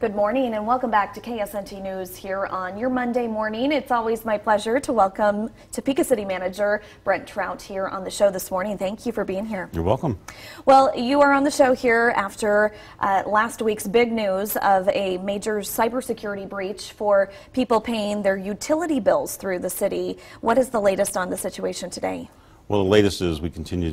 Good morning and welcome back to KSNT News here on your Monday morning. It's always my pleasure to welcome Topeka City Manager Brent Trout here on the show this morning. Thank you for being here. You're welcome. Well, you are on the show here after uh, last week's big news of a major cybersecurity breach for people paying their utility bills through the city. What is the latest on the situation today? Well, the latest is we continue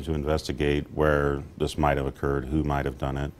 to investigate where this might have occurred, who might have done it.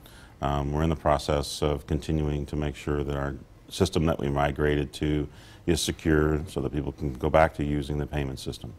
Um, we're in the process of continuing to make sure that our system that we migrated to is secure so that people can go back to using the payment system.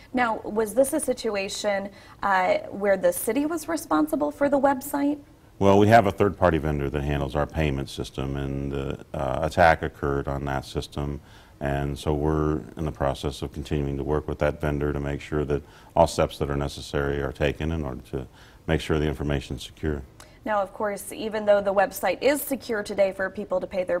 Now, was this a situation uh, where the city was responsible for the website? Well, we have a third-party vendor that handles our payment system, and the uh, attack occurred on that system. And so we're in the process of continuing to work with that vendor to make sure that all steps that are necessary are taken in order to make sure the information is secure. Now, of course, even though the website is secure today for people to pay their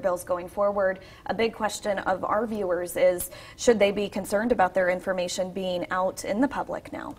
bills going forward, a big question of our viewers is should they be concerned about their information being out in the public now?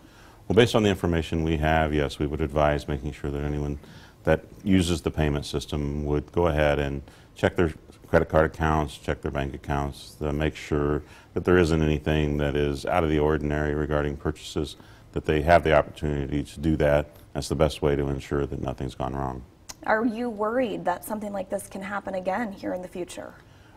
Well, based on the information we have, yes, we would advise making sure that anyone that uses the payment system would go ahead and check their credit card accounts, check their bank accounts, make sure that there isn't anything that is out of the ordinary regarding purchases, that they have the opportunity to do that that's the best way to ensure that nothing's gone wrong. Are you worried that something like this can happen again here in the future?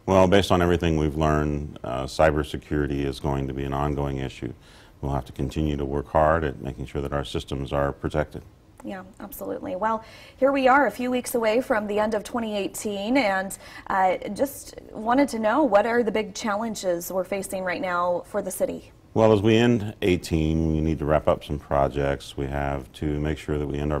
Well, based on everything we've learned, uh, cybersecurity is going to be an ongoing issue. We'll have to continue to work hard at making sure that our systems are protected. Yeah, absolutely. Well, here we are a few weeks away from the end of 2018 and uh, just wanted to know what are the big challenges we're facing right now for the city? Well, as we end 18, we need to wrap up some projects. We have to make sure that we end our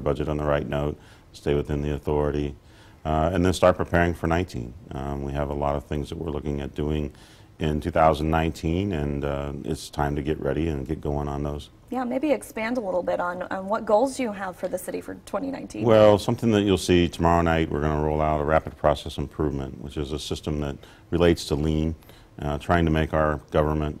budget on the right note, stay within the authority, uh, and then start preparing for 19. Um, we have a lot of things that we're looking at doing in 2019, and uh, it's time to get ready and get going on those. Yeah, maybe expand a little bit on, on what goals you have for the city for 2019. Well, something that you'll see tomorrow night, we're going to roll out a rapid process improvement, which is a system that relates to lean uh, trying to make our government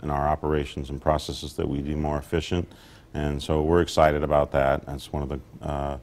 and our operations and processes that we do more efficient. And so we're excited about that. That's one of the uh,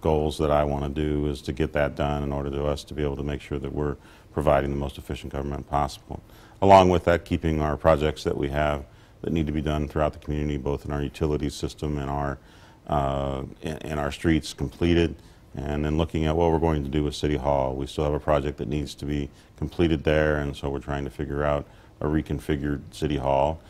goals that I want to do is to get that done in order to us to be able to make sure that we're providing the most efficient government possible. Along with that, keeping our projects that we have that need to be done throughout the community, both in our utility system and our, uh, in our streets completed and then looking at what we're going to do with City Hall. We still have a project that needs to be completed there, and so we're trying to figure out a reconfigured City Hall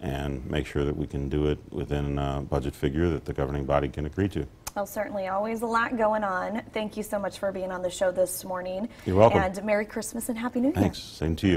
and make sure that we can do it within a budget figure that the governing body can agree to. Well, certainly, always a lot going on. Thank you so much for being on the show this morning. You're welcome. And Merry Christmas and Happy New Year. Thanks. Same to you.